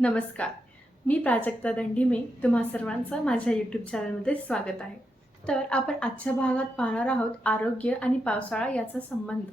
नमस्कार. मी प्राजक्ता दंडीमे. तुम्हा सर्वांचं माझ्या यूट्यूब चॅनलमध्ये स्वागत आहे. तर आपण आजच्या भागात पाहणार आहोत आरोग्य आणि पावसाळा याचा संबंध.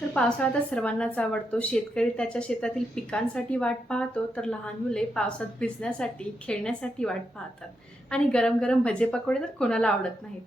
तर पावसाळा तर सर्वांनाच आवडतो. शेतकरी त्याच्या शेतातील पिकांसाठी वाट पाहतो. तर लहान मुले पावसात भिजण्यासाठी खेळण्यासाठी वाट पाहतात. आणि गरम गरम भजे पकोडे तर कोणाला आवडत नाहीत.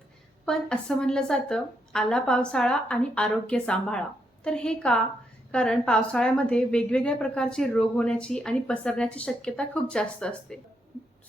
पण असं म्हणलं जातं आला पावसाळा आणि आरोग्य सांभाळा. तर हे का? कारण पावसाळ्यामध्ये वेगवेगळ्या प्रकारचे रोग होण्याची आणि पसरण्याची शक्यता खूप जास्त असते.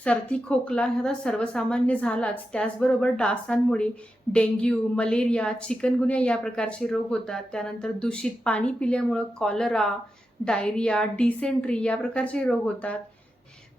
सर्दी खोकला हा तर सर्वसामान्य झालाच. त्याचबरोबर डासांमुळे डेंग्यू मलेरिया चिकनगुन्या या प्रकारचे रोग होतात. त्यानंतर दूषित पाणी पिल्यामुळं कॉलरा डायरिया डिसेंट्री या प्रकारचे रोग होतात.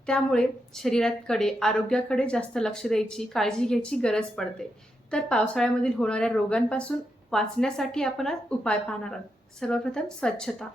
त्यामुळे शरीराकडे आरोग्याकडे जास्त लक्ष द्यायची काळजी घ्यायची गरज पडते. तर पावसाळ्यामधील होणाऱ्या रोगांपासून वाचण्यासाठी आपण आज उपाय पाहणार आहोत. सर्वप्रथम स्वच्छता.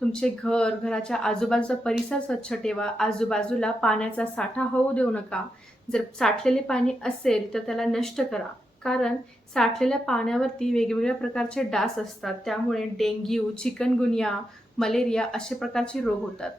तुमचे घर घराच्या आजूबाजूचा परिसर स्वच्छ ठेवा. आजूबाजूला पाण्याचा साठा होऊ देऊ नका. जर साठलेले पाणी असेल तर त्याला नष्ट करा. कारण साठलेल्या पाण्यावरती वेगवेगळ्या प्रकारचे डास असतात. त्यामुळे डेंग्यू चिकनगुनिया मलेरिया असे प्रकारचे रोग होतात.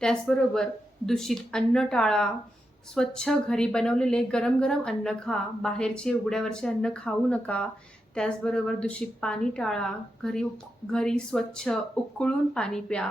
त्याचबरोबर दूषित अन्न टाळा स्वच्छ घरी बनवलेले गरम गरम अन्न खा बाहेरचे उघड्यावरचे अन्न खाऊ नका त्याचबरोबर दूषित पाणी टाळा घरी घरी स्वच्छ उकळून पाणी प्या.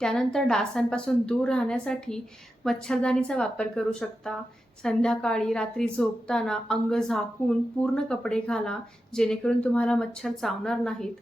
त्यानंतर डासांपासून दूर राहण्यासाठी मच्छरदाणीचा वापर करू शकता. संध्याकाळी रात्री झोपताना अंग झाकून पूर्ण कपडे घाला जेणेकरून तुम्हाला मच्छर चावणार नाहीत.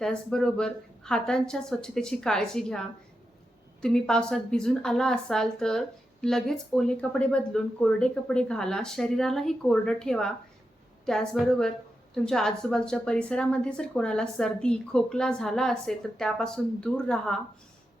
त्याचबरोबर हातांच्या स्वच्छतेची काळजी घ्या. तुम्ही पावसात भिजून आला असाल तर लगेच ओले कपडे बदलून कोरडे कपडे घाला शरीरालाही कोरडं ठेवा. त्याचबरोबर तुमच्या आजूबाजूच्या परिसरामध्ये जर कोणाला सर्दी खोकला झाला असेल तर त्यापासून दूर राहा.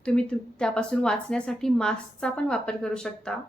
तुम्ही तु त्यापासून वाचण्यासाठी मास्कचा पण वापर करू शकता.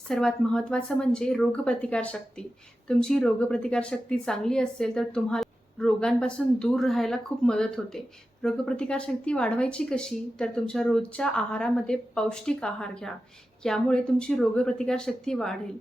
सर्वात महत्त्वाचं म्हणजे रोगप्रतिकारशक्ती. तुमची रोगप्रतिकारशक्ती चांगली असेल तर तुम्हाला रोगांपासून दूर राहायला खूप मदत होते. रोगप्रतिकारशक्ती वाढवायची कशी? तर तुमच्या रोजच्या आहारामध्ये पौष्टिक आहार घ्या. यामुळे तुमची रोगप्रतिकारशक्ती वाढेल.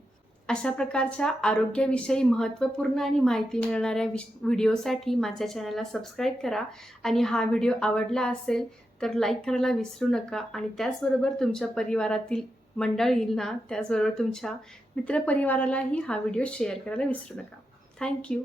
अशा प्रकारच्या आरोग्याविषयी महत्त्वपूर्ण आणि माहिती मिळणाऱ्या विश व्हिडिओसाठी माझ्या चॅनलला सबस्क्राईब करा आणि हा व्हिडिओ आवडला असेल तर लाईक करायला विसरू नका आणि त्याचबरोबर तुमच्या परिवारातील मंडळींना त्याचबरोबर तुमच्या मित्रपरिवारालाही हा व्हिडिओ शेअर करायला विसरू नका. थँक्यू.